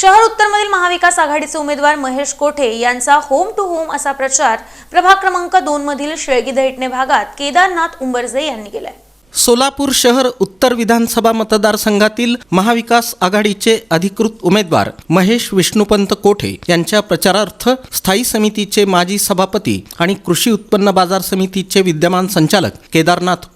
शहर उत्तरमधील महाविकास आघाडीचे उमेदवार महेश कोठे यांचा होम टू होम असा प्रचार प्रभाग क्रमांक दोन मधील शेळगी दैठणे भागात केदारनाथ उंबरजे यांनी केलाय. सोलापूर शहर उत्तर विधानसभा मतदारसंघातील महाविकास आघाडीचे अधिकृत उमेदवार महेश विष्णुपंत कोठे यांच्या प्रचारार्थ स्थायी समितीचे माजी सभापती आणि कृषी उत्पन्न बाजार समितीचे विद्यमान संचालक केदारनाथ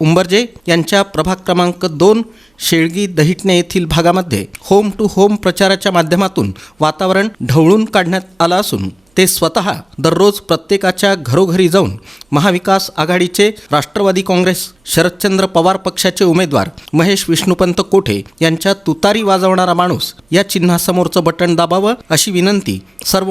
उंबरजे यांच्या प्रभाग क्रमांक दोन शेळगी दहिटणे येथील भागामध्ये होम टू होम प्रचाराच्या माध्यमातून वातावरण ढवळून काढण्यात आलं असून ते स्वतः दररोज प्रत्येकाच्या घरोघरी जाऊन महाविकास आघाडीचे राष्ट्रवादी काँग्रेस शरदचंद्र पवार पक्षाचे उमेदवार महेश विष्णुपंत कोठे यांच्या तुतारी वाजवणारा माणूस या चिन्हासमोरचं बटन दाबावं अशी विनंती सर्व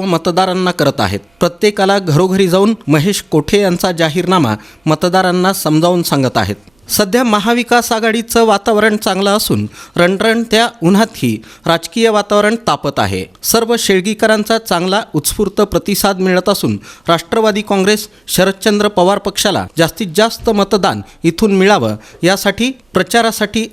मतदारांना करत आहेत. प्रत्येकाला घरोघरी जाऊन महेश कोठे यांचा जाहीरनामा मतदारांना समजावून सांगत आहेत. सध्या महाविकास आघाडीचं वातावरण चांगलं असून रणरणत्या उन्हातही राजकीय वातावरण तापत आहे. सर्व शेळगीकरांचा चांगला उत्स्फूर्त प्रतिसाद मिळत असून राष्ट्रवादी काँग्रेस शरदचंद्र पवार पक्षाला जास्तीत जास्त मतदान इथून मिळावं यासाठी प्रचारासाठी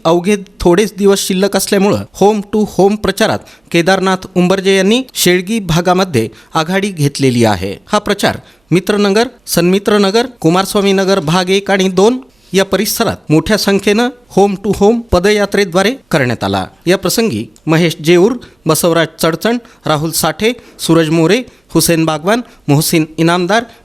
अवघे थोडेच दिवस शिल्लक असल्यामुळं होम टू होम प्रचारात केदारनाथ उंबरजे यांनी शेळगी भागामध्ये आघाडी घेतलेली आहे. हा प्रचार मित्रनगर सन्मित्रनगर कुमारस्वामी नगर भाग एक आणि दोन या परिसरात मोठ्या संख्येनं होम टू होम पदयात्रेद्वारे करण्यात आला. या प्रसंगी महेश जेऊर बसवराज चडचण राहुल साठे सूरज मोरे हुसेन बागवान मोहसिन इनामदार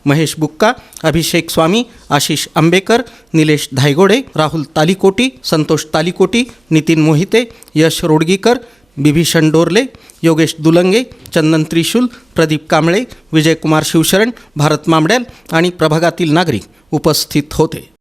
महेश बुक्का अभिषेक स्वामी आशिष आंबेकर निलेश धायगोडे राहुल तालिकोटी संतोष तालिकोटी नितीन मोहिते यश रोडगीकर बिभीषण डोरले योगेश दुलंगे चंदन त्रिशूल प्रदीप कांबळे विजयकुमार शिवशरण भारत मामड्याल आणि प्रभागातील नागरिक उपस्थित होते.